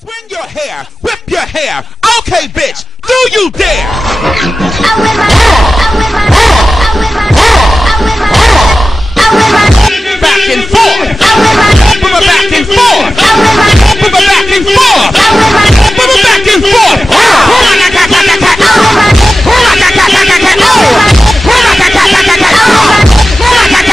Swing your hair, whip your hair. Okay, bitch, do you dare? Back and forth.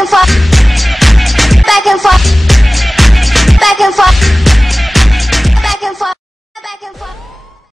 can find